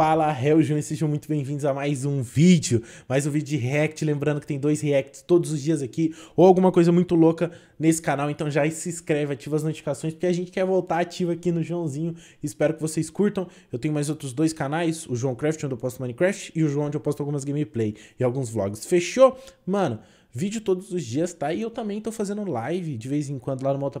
Fala, Heljon e sejam muito bem-vindos a mais um vídeo, mais um vídeo de react, lembrando que tem dois reacts todos os dias aqui, ou alguma coisa muito louca nesse canal, então já se inscreve, ativa as notificações, porque a gente quer voltar ativo aqui no Joãozinho, espero que vocês curtam, eu tenho mais outros dois canais, o João Craft, onde eu posto Minecraft, e o João, onde eu posto algumas gameplay e alguns vlogs, fechou? Mano... Vídeo todos os dias, tá? E eu também tô fazendo live de vez em quando lá numa outra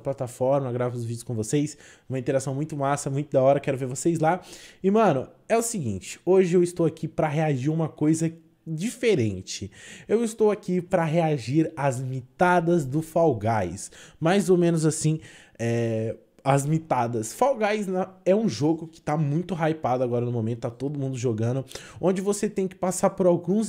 plataforma, gravo os vídeos com vocês. Uma interação muito massa, muito da hora, quero ver vocês lá. E, mano, é o seguinte, hoje eu estou aqui para reagir uma coisa diferente. Eu estou aqui para reagir às mitadas do Fall Guys. Mais ou menos assim, é, as mitadas. Fall Guys é um jogo que tá muito hypado agora no momento, tá todo mundo jogando, onde você tem que passar por alguns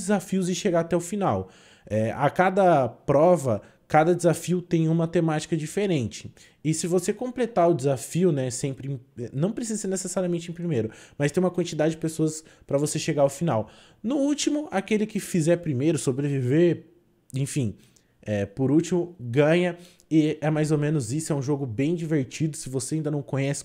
desafios e chegar até o final. É, a cada prova, cada desafio tem uma temática diferente. E se você completar o desafio, né, sempre não precisa ser necessariamente em primeiro, mas tem uma quantidade de pessoas para você chegar ao final. No último, aquele que fizer primeiro, sobreviver, enfim, é, por último, ganha. E é mais ou menos isso. É um jogo bem divertido. Se você ainda não conhece,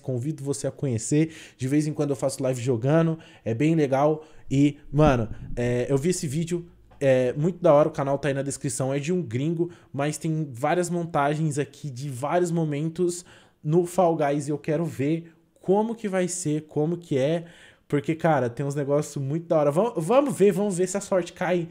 convido você a conhecer. De vez em quando eu faço live jogando. É bem legal. E, mano, é, eu vi esse vídeo é muito da hora, o canal tá aí na descrição, é de um gringo, mas tem várias montagens aqui de vários momentos no Fall Guys e eu quero ver como que vai ser, como que é, porque, cara, tem uns negócios muito da hora. Vamos, vamos ver, vamos ver se a sorte cai.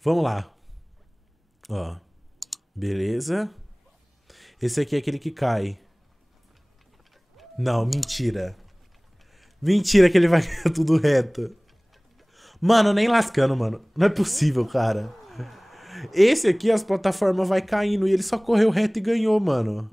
Vamos lá. Ó, beleza. Esse aqui é aquele que cai. Não, mentira. Mentira que ele vai tudo reto. Mano, nem lascando, mano. Não é possível, cara. Esse aqui, as plataformas vai caindo e ele só correu reto e ganhou, mano.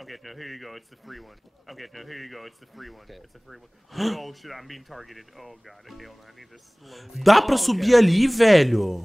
Okay, no, here you go. It's the free one. Okay, no, here you go. It's the free one. It's the free one. Oh, shit, I'm being targeted. Oh, God. Okay, hold on. I need to slowly... Dá pra subir ali, velho.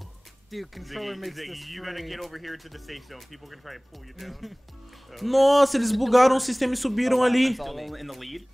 Dude, controller makes this you gotta get over here to the safe zone. People can try and pull you down. Nossa, eles bugaram o sistema e subiram ali. In the lead.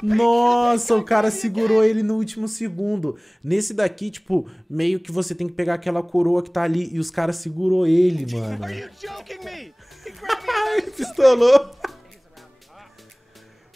Nossa, o cara segurou ele no último segundo. Nesse daqui, tipo, meio que você tem que pegar aquela coroa que tá ali e os caras segurou ele, mano. pistolou.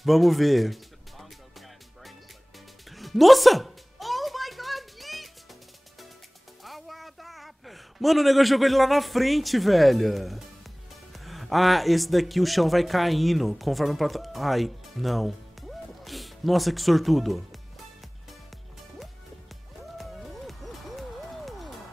Vamos ver. Nossa! Mano, o negócio jogou ele lá na frente, velho. Ah, esse daqui o chão vai caindo conforme a plata... Ai, não. Nossa, que sortudo.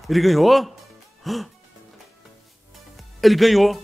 Ele ganhou? Ele ganhou.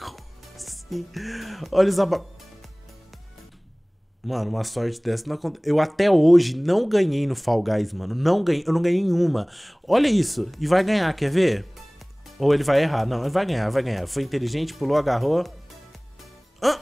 Como assim? Olha os aba... Mano, uma sorte dessa não acontece. Eu até hoje não ganhei no Fall Guys, mano. Não ganhei, eu não ganhei nenhuma. Olha isso. E vai ganhar, quer ver? Ou ele vai errar. Não, ele vai ganhar, vai ganhar. Foi inteligente, pulou, agarrou. Ah!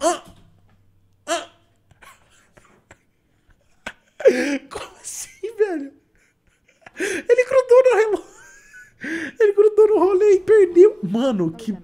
Ah! Ah! Como assim, velho? Ele grudou no relógio. Ele grudou no rolê e perdeu. Mano, que...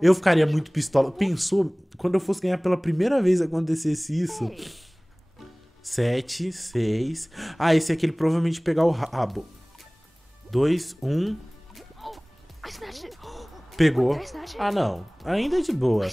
Eu ficaria muito pistola. Pensou, quando eu fosse ganhar pela primeira vez acontecesse isso... Sete, seis... Ah, esse aqui ele provavelmente pegar o rabo dois, um. Pegou. Ah, não. Ainda é de boa.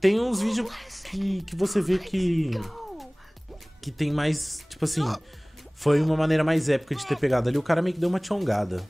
Tem uns vídeos que, que você vê que... Que tem mais... Tipo assim... Foi uma maneira mais épica de ter pegado ali. O cara meio que deu uma chongada.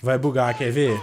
Vai bugar, quer ver?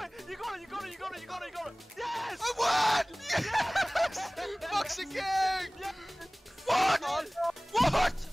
What?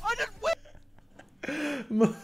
Mano,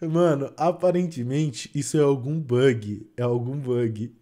mano, aparentemente isso é algum bug. É algum bug.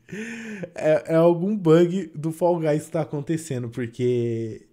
É, é algum bug do Fall Guys que tá acontecendo, porque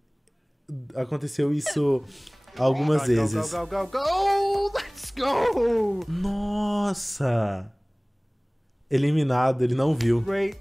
aconteceu isso algumas vezes. Go, go, go, go, Let's go! Nossa! Eliminado, ele não viu. Wait,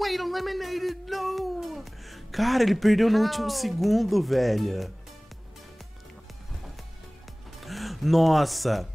eliminated, no! Cara, ele perdeu no último segundo, velho. Nossa.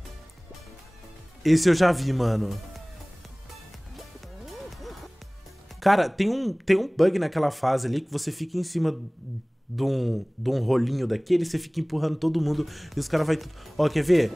Esse eu já vi, mano. Cara, tem um, tem um bug naquela fase ali que você fica em cima de um, de um rolinho daquele, você fica empurrando todo mundo e os caras vai... Ó, quer ver?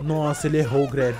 Nossa, ele errou o grab.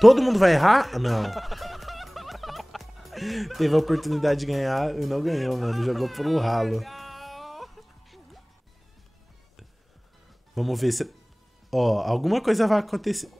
Todo mundo vai errar? Não. Teve a oportunidade de ganhar e não ganhou, mano. Jogou por um ralo. Vamos ver se... Ó, alguma coisa vai acontecer.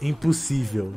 Impossível.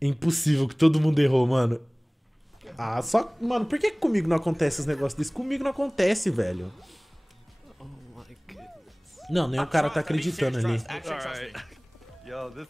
Impossível que todo mundo errou, mano. Ah, só... Mano, por que comigo não acontece esses negócios desses? Comigo não acontece, velho. Não, nem o cara tá acreditando ali. Yo,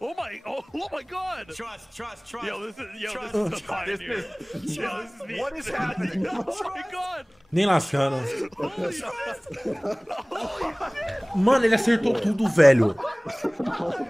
Oh my, oh, oh my god! Trust, trust, trust. Yo, this is, yo, trust, this is the pioneer. This is, yo, this is me. What is happening? oh my god! Nem lascando. Mano, ele acertou tudo, velho.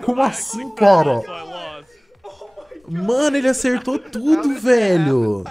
Como assim, cara? Mano, ele acertou tudo, velho.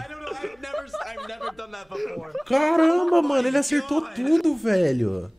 Caramba, mano, ele acertou tudo, velho.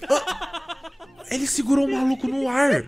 Ele segurou o maluco no ar.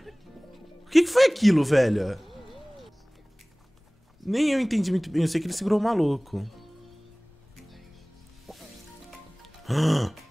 O que, que foi aquilo, velho? Nem eu entendi muito bem. Eu sei que ele segurou o maluco. Ah.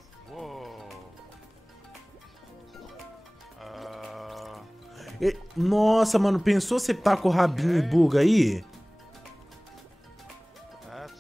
Nossa, mano, pensou você tá com o rabinho e buga aí?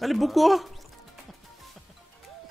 Ele bugou.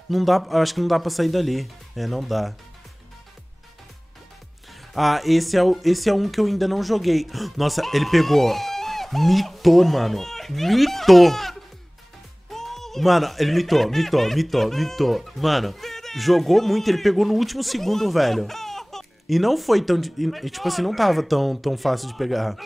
Não dá, acho que não dá pra sair dali. É, não dá. Ah, esse é, o, esse é um que eu ainda não joguei. Nossa, ele pegou. Mitou, mano. Mitou. Mano, ele mitou, mitou, mitou, mitou. Mano, jogou muito. Ele pegou no último segundo, velho. E não foi tão... E, tipo assim, não tava tão, tão fácil de pegar.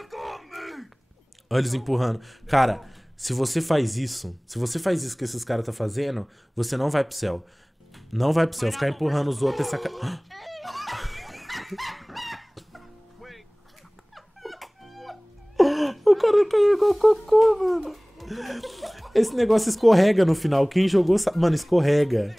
Olha eles empurrando. Cara, se você faz isso, se você faz isso que esses caras tá fazendo, você não vai pro céu. Não vai pro céu. Ficar empurrando os outros é saca... cara caiu igual cocô, mano. Esse negócio escorrega no final. Quem jogou sabe. Mano, escorrega.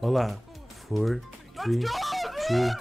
Olha lá. 4, 3, 2,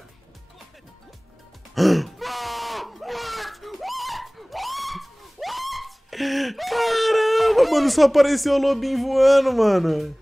Caramba, mano, só apareceu o lobinho voando, mano.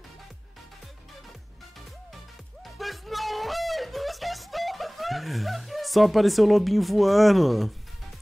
Só apareceu o lobinho voando.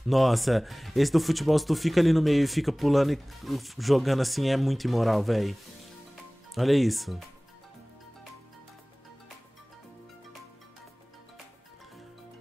Nossa, esse do futebol, se tu fica ali no meio e fica pulando e jogando assim, é muito imoral, velho. Olha isso.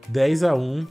10 a 1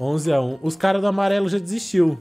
11 a 1 Os caras do amarelo já desistiu.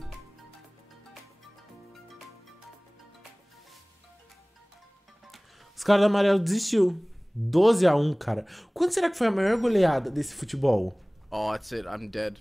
Os caras do amarelo desistiu. 12 a 1 cara. Quanto será que foi a maior goleada desse futebol? Oh, that's it. I'm dead.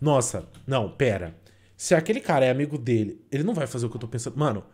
Nossa, não, pera. Se aquele cara é amigo dele, ele não vai fazer o que eu tô pensando. Mano,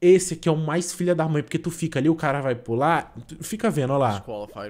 esse aqui é o mais filha da mãe, porque tu fica ali, o cara vai pular, fica vendo, ó lá.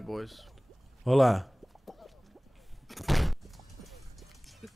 boys. Olha lá.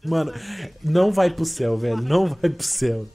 Mano, não vai pro céu, velho. Não vai pro céu.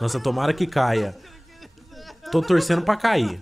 Nossa, tomara que caia. Tô torcendo pra cair.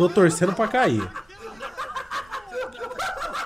Tô torcendo pra cair.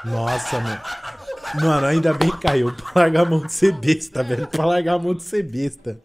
Nossa, mano. Mano, ainda bem que caiu. Pra largar a mão de ser besta, velho. Pra largar a mão de ser besta.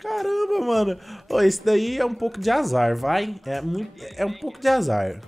Caramba, mano. Oh, esse daí é um pouco de azar, vai. É, muito, é um pouco de azar.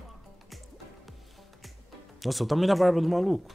Nossa, o tamanho da barba do maluco.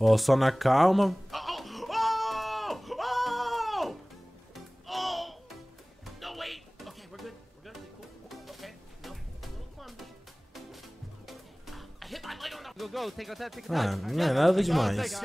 Ó, só na calma. Ah, não é nada demais.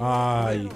Ai,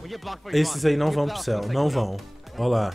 esses aí não vão pro céu, não vão. Olha lá.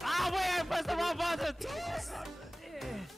Ah,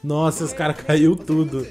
Nossa, os caras caiu tudo.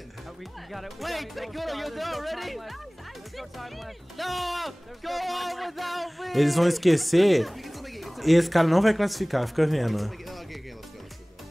Eles vão esquecer. E esse cara não vai classificar, fica vendo.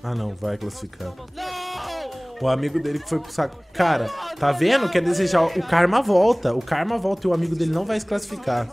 Ah não, vai classificar. O amigo dele que foi pro saco. Cara, tá vendo? Quer desejar. O karma volta. O karma volta e o amigo dele não vai se classificar.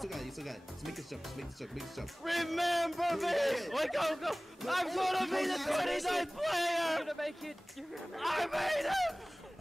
Remember me! I'm gonna be the 29th player! I made!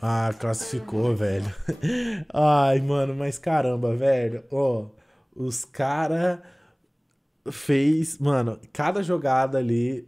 Ah, classificou, velho. Ai, mano, mas caramba, velho. Ó, os cara fez, mano, cada jogada ali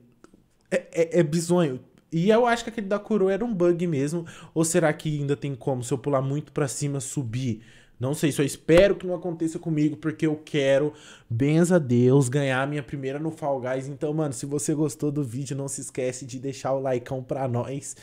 é, é, é bizonho. E eu acho que aquele da coroa era um bug mesmo. Ou será que ainda tem como? Se eu pular muito pra cima, subir? Não sei, só espero que não aconteça comigo, porque eu quero, benza Deus, ganhar a minha primeira no Fall Guys. Então, mano, se você gostou do vídeo, não se esquece de deixar o likeão pra nós.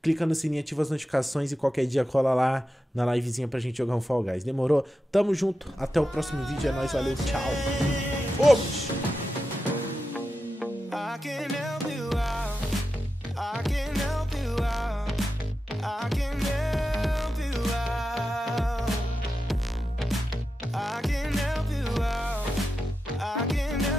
Clica no sininho, ativa as notificações e qualquer dia cola lá na livezinha pra gente jogar um Fall Guys. Demorou? Tamo junto, até o próximo vídeo, é nóis, valeu, tchau. Fomos!